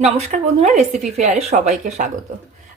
নমস্কার বন্ধুরা রেসিপি ফেয়ারে সবাইকে স্বাগত।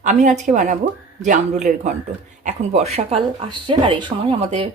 আমি আজকে বানাবো জামরুলের ঘন্ট। এখন বর্ষাকাল আসছে আর এই সময় আমাদের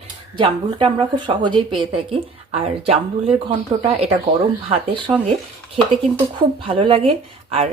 জামরুলটা আমরা খুব সহজেই পেয়ে থাকি। আর জামরুলের ঘন্টটা, এটা গরম ভাতের সঙ্গে খেতে কিন্তু খুব ভালো লাগে। আর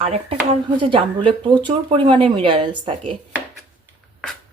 আরেকটা কারণ হচ্ছে জামরুলে প্রচুর পরিমাণে মিনারেলস থাকে।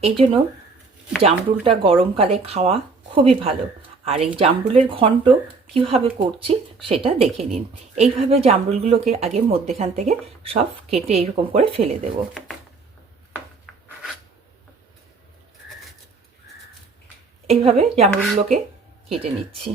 এই জন্য জামরুলটা গরমকালে খাওয়া খুবই ভালো। আর এই জামরুলের ঘন্ট কীভাবে করছি সেটা দেখে নিন। এইভাবে জামরুলগুলোকে আগে মধ্যেখান থেকে সব কেটে এরকম করে ফেলে দেব। এইভাবে জামরুলগুলোকে কেটে নিচ্ছি।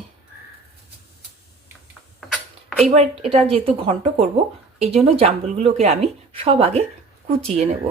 এইবার এটা যেহেতু ঘন্ট করব, এই জন্য জামরুলগুলোকে আমি সব আগে কুচিয়ে নেব।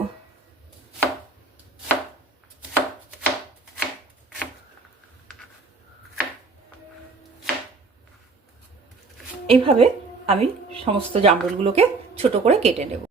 এইভাবে আমি সমস্ত জামরুলগুলোকে ছোট করে কেটে নেব।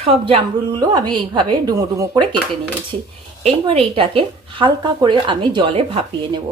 সব জামরুলগুলো আমি এইভাবে ডুমো ডুমো করে কেটে নিয়েছি। এইবার এইটাকে হালকা করে আমি জলে ভাপিয়ে নেব।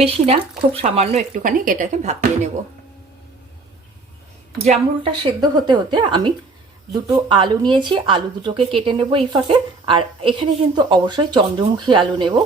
বেশি না, খুব সামান্য একটুখানি এটাকে ভাপিয়ে নেব। জামরুলটা সেদ্ধ হতে হতে আমি দুটো আলু নিয়েছি, আলু দুটোকে কেটে নেব এই ফাঁকে। আর এখানে কিন্তু অবশ্যই চন্দ্রমুখী আলু নেব,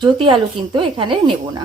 জ্যোতি আলু কিন্তু এখানে নেব না।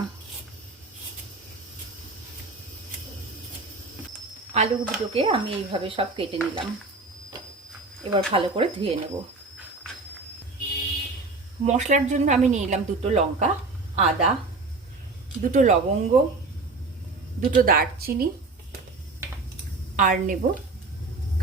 আলু দুটোকে আমি এইভাবে সব কেটে নিলাম। এবার ভালো করে ধুয়ে নেব। মশলার জন্য আমি নিলাম দুটো লঙ্কা, আদা, দুটো লবঙ্গ, দুটো দারচিনি, আর নেব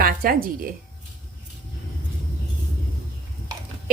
কাঁচা জিরে।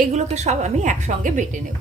এগুলোকে সব আমি একসঙ্গে বেটে নেব।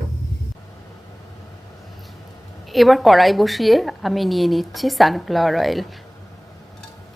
এবার কড়াই বসিয়ে আমি নিয়ে নিচ্ছি সানফ্লাওয়ার অয়েল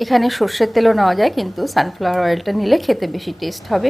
এখানে সর্ষের তেলও নেওয়া যায়, কিন্তু সানফ্লাওয়ার অয়েলটা নিলে খেতে বেশি টেস্ট হবে।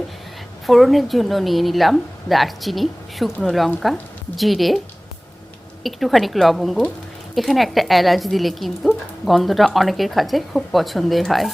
ফোড়নের জন্য নিয়ে নিলাম দারচিনি, শুকনো লঙ্কা, জিরে, একটুখানি লবঙ্গ। এখানে একটা এলাচ দিলে কিন্তু গন্ধটা অনেকের কাছে খুব পছন্দের হয়।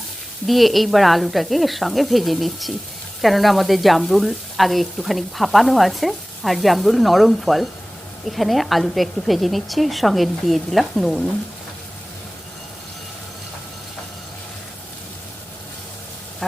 দিয়ে এইবার আলুটাকে এর সঙ্গে ভেজে নিচ্ছি। কেননা আমাদের জামরুল আগে একটুখানি ভাপানো আছে, আর জামরুল নরম ফল। এখানে আলুটা একটু ভেজে নিচ্ছি সঙ্গে দিয়ে দিলাম নুন।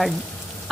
আর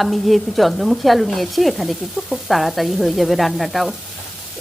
আমি যেহেতু চন্দ্রমুখী আলু নিয়েছি, এখানে কিন্তু খুব তাড়াতাড়ি হয়ে যাবে রান্নাটাও।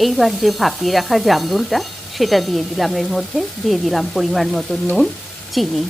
এইবার যে ভাপিয়ে রাখা জামরুলটা, সেটা দিয়ে দিলাম এর মধ্যে। দিয়ে দিলাম পরিমাণ মতো নুন, চিনি।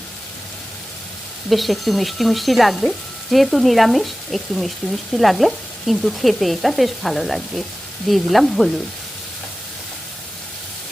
বেশ একটু মিষ্টি মিষ্টি লাগবে। যেহেতু নিরামিষ, একটু মিষ্টি মিষ্টি লাগলে কিন্তু খেতে এটা বেশ ভালো লাগবে। দিয়ে দিলাম হলুদ।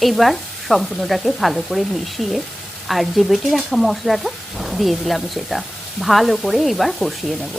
এইবার সম্পূর্ণটাকে ভালো করে মিশিয়ে আর যে বেটে রাখা মশলাটা, দিয়ে দিলাম সেটা। ভালো করে এবার কষিয়ে নেব।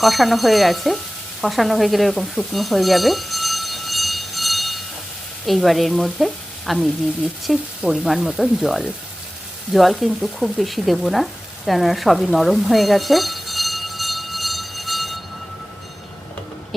কষানো হয়ে গেছে। কষানো হয়ে গেলে এরকম শুকনো হয়ে যাবে। এইবার এর মধ্যে আমি দিয়ে দিচ্ছি পরিমাণ মতো জল। জল কিন্তু খুব বেশি দেব না, কেননা সবই নরম হয়ে গেছে।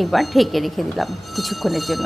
এবার ঢেকে রেখে দিলাম কিছুক্ষণের জন্য।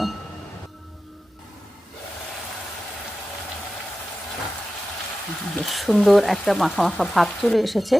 বেশ সুন্দর একটা মাখা মাখা ভাব চলে এসেছে।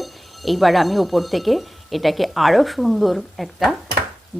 এইবার আমি ওপর থেকে এটাকে আরও সুন্দর একটা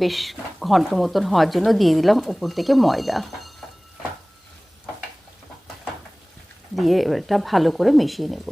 বেশ ঘন্ট মতন হওয়ার জন্য দিয়ে দিলাম ওপর থেকে ময়দা। দিয়ে এটা ভালো করে মিশিয়ে নেব।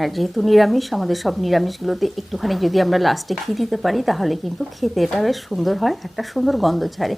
আর যেহেতু নিরামিষ, আমাদের সব নিরামিষগুলোতে একটুখানি যদি আমরা লাস্টে ঘি দিতে পারি, তাহলে কিন্তু খেতে এটা বেশ সুন্দর হয়, একটা সুন্দর গন্ধ ছাড়ে।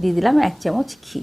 দিয়ে দিলাম এক চামচ ঘি।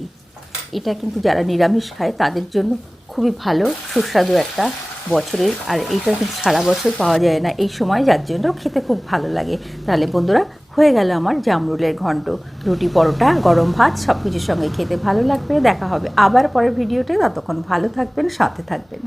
এটা কিন্তু যারা নিরামিষ খায়, তাদের জন্য খুবই ভালো, সুস্বাদু একটা বছরের, আর এইটা কিন্তু সারা বছর পাওয়া যায় না এই সময়, যার জন্য খেতে খুব ভালো লাগে। তাহলে বন্ধুরা হয়ে গেল আমার জামরুলের ঘন্ট রুটি, পরোটা, গরম ভাত সব কিছুর সঙ্গে খেতে ভালো লাগবে। দেখা হবে আবার পরের ভিডিওতে। ততক্ষণ ভালো থাকবেন, সাথে থাকবেন।